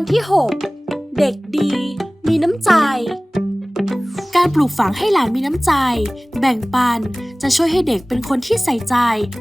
อนที่ 6 เด็กดี มีน้ำใจ การปลูกฝังให้หลานมีน้ำใจ แบ่งปัน จะช่วยให้เด็กเป็นคนที่ใส่ใจ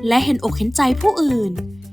และเห็นอกเห็นใจผู้อื่น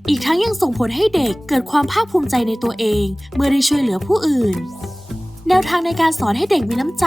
อีกทั้งยังส่งผลให้เด็กเกิดความภาคภูมิใจในตัวเอง เมื่อได้ช่วยเหลือผู้อื่น แนวทางในการสอนให้เด็กมีน้ำใจ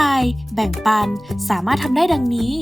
แบ่งปันสามารถทำได้ดังนี้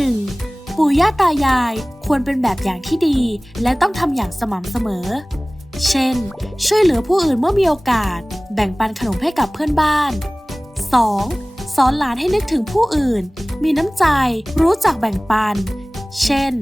1. ปู่ย่าตายายควรเป็นแบบอย่างที่ดี และต้องทำอย่างสม่ำเสมอ เช่น ช่วยเหลือผู้อื่นเมื่อมีโอกาส แบ่งปันขนมให้กับเพื่อนบ้าน 2. สอนหลานให้นึกถึงผู้อื่น มีน้ำใจ รู้จักแบ่งปัน เช่น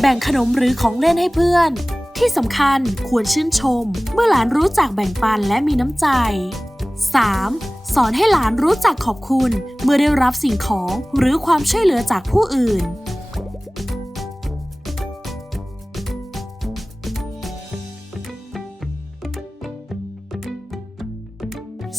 แบ่งขนมหรือของเล่นให้เพื่อน ที่สำคัญควรชื่นชม เมื่อหลานรู้จักแบ่งปันและมีน้ำใจ 3. สอนให้หลานรู้จักขอบคุณ เมื่อได้รับสิ่งของหรือความช่วยเหลือจากผู้อื่น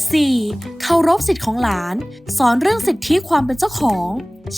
4. เคารพสิทธิ์ของหลาน สอนเรื่องสิทธิความเป็นเจ้าของ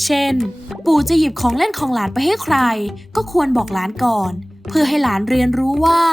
เช่น ปู่จะหยิบของเล่นของหลานไปให้ใคร ก็ควรบอกหลานก่อน เพื่อให้หลานเรียนรู้ว่า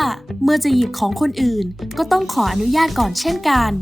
เมื่อจะหยิบของคนอื่น ก็ต้องขออนุญาตก่อนเช่นกัน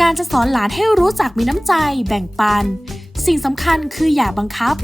การจะสอนหลานให้รู้จักมีน้ำใจ แบ่งปัน สิ่งสำคัญคืออย่าบังคับ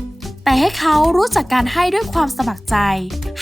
แต่ให้เขารู้จักการให้ด้วยความสมัครใจ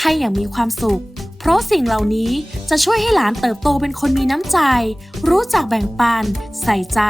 ให้อย่างมีความสุข เพราะสิ่งเหล่านี้จะช่วยให้หลานเติบโตเป็นคนมีน้ำใจ รู้จักแบ่งปัน ใส่ใจ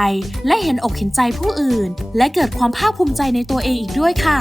และเห็นอกเห็นใจผู้อื่น และเกิดความภาคภูมิใจในตัวเองอีกด้วยค่ะ